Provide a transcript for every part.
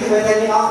ขึ้นไปแค่นี้เนาะ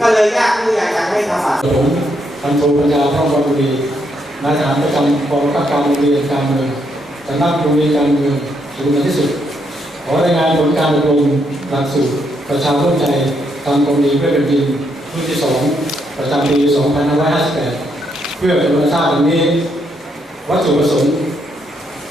ก็เลยยากที่อยากจะให้ทำอะผมพันโทปัญญาพร้อมบบุรีนายทหารประจำกองบังบการโรงเรียนการเมืองสำนักโรงเรียนการเมืองสูงสุดที่สุด ขอรายงานผลการอบรมหลักสูตรประชาร่วมใจทำกรณีเพื่อเป็นดินรุ่นที่สองประจำปี 2558 เพื่อเป็นประชาชนนี้วัตถุประสงค์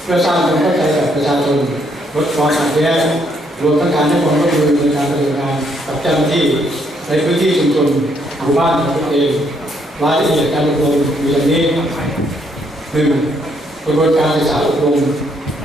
เพื่อสร้างความเข้าใจกับประชาชนลดความขัดแย้งรวมทั้งการให้ความร่วมมือในการปฏิบัติงานกับเจ้า ที่ในพื้นที่ชุมชนหมู่บ้านของตนเองรายละเอียดการอบรมมีดังนี้หนึ่งกระบวนการศึกษาอบรม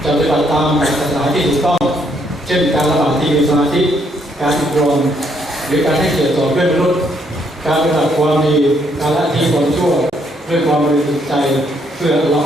จะปฏิบัติตามหลักศานที่ถูกต้อง เช่นการละหมาดที่มีสมาธิการอบรมหรือการให้เกียรติต่อเพื่อนมนุษย์การปฏิบัติความดีการละทิ้งความชั่วด้วยความบริสุทธิ์ใจเพื่ออัลเลา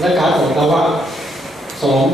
และการออกตะวะสอง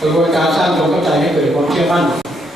กระบวนการสร้างความเข้าใจให้เกิดความเชื่อมั่น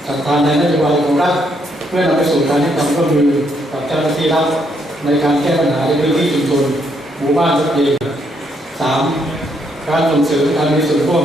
ศรัทธาในนโยบายของรัฐ เพื่อนำไปสู่การให้ความร่วมมือกับเจ้าหน้าที่รัฐในการแก้ปัญหาในพื้นที่ชุมชนหมู่บ้านตนเองสามการส่งเสริมการมีส่วนร่วม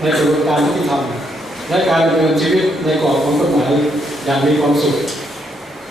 ในกระบวนการยุติธรรมและการดำเนินชีวิตในกรอบของกฎหมายอย่างมีความสุข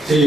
สี่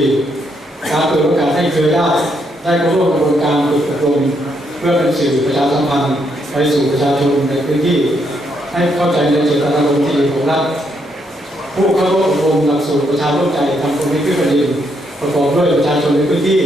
การเปิดโอกาสให้เครือญาติได้เข้าร่วมกระบวนการฝึกอบรมเพื่อเป็นสื่อประชาสัมพันธ์ไปสู่ประชาชนในพื้นที่ ให้เข้าใจในเจตนารมณ์ที่ดีของรัฐผู้เข้าร่วมอบรมหลักสูตรประชาร่วมใจ ประกอบด้วยประชาชนในพื้นที่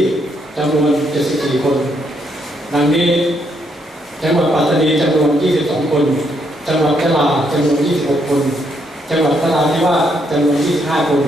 จำนวน 74 คน ดังนี้จังหวัดปัตตานีจำนวน 22 คน จังหวัดยะลาจำนวน 26 คน จังหวัดนราธิวาสจำนวน 25 คน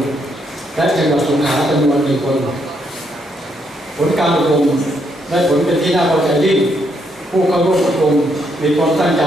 และจังหวัดสงขลาจำนวนหนึ่คน ผลการอบรมได้ผลเป็นที่น่าพอใจยิ่ง ผู้เข้าร่วมอบรมมีความตั้งใจ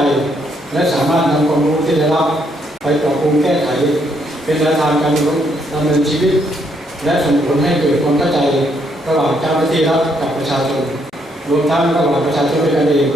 และสามารถนำความรู้ที่ได้รับ ไปปรับปรุงแก้ไข เป็นแนวทางการดำเนินชีวิต และส่งผลให้เกิดความเข้าใจระหว่างเจ้าหน้าที่รัฐกับประชาชน รวมทั้งระหว่างประชาชนด้วยกันเอง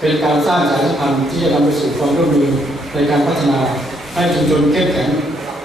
เป็นการสร้างสายสัมพันธ์ที่จะนำไปสู่ความร่วมมือในการพัฒนาให้ชุมชนเข้มแข็ง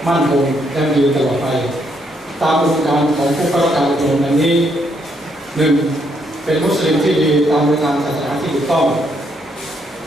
มั่นคงยั่งยืนตลอดไป ตามอุดมการของผู้เข้ารับการอบรมดังนี้หนึ่งเป็นมุสลิมที่ดีตามแนวทางศาสนาที่ถูกต้อง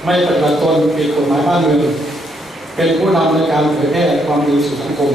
ไม่ปฏิบัติตนผิดกฎหมายบ้านเมืองเป็นผู้นำในการเผยแพร่ความดีสู่สังคม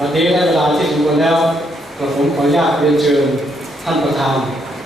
วันนี้ได้เวลาที่สมควรแล้วกระผมขออนุญาตเรียนเชิญท่านประธาน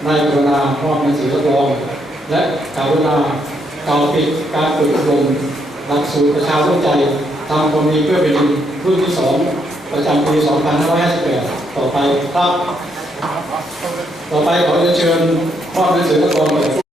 นายกรณามอบหนังสือรับรอง และกรุณากล่าปิดการฝึกอบรมหลักสูตรประชาร่วมใจทำความดีเพื่อเป็นรุ่นที่สองประจำปี2558ต่อไปครับ ต่อไปขอเรียนเชิญมอบหนังสือรับรอง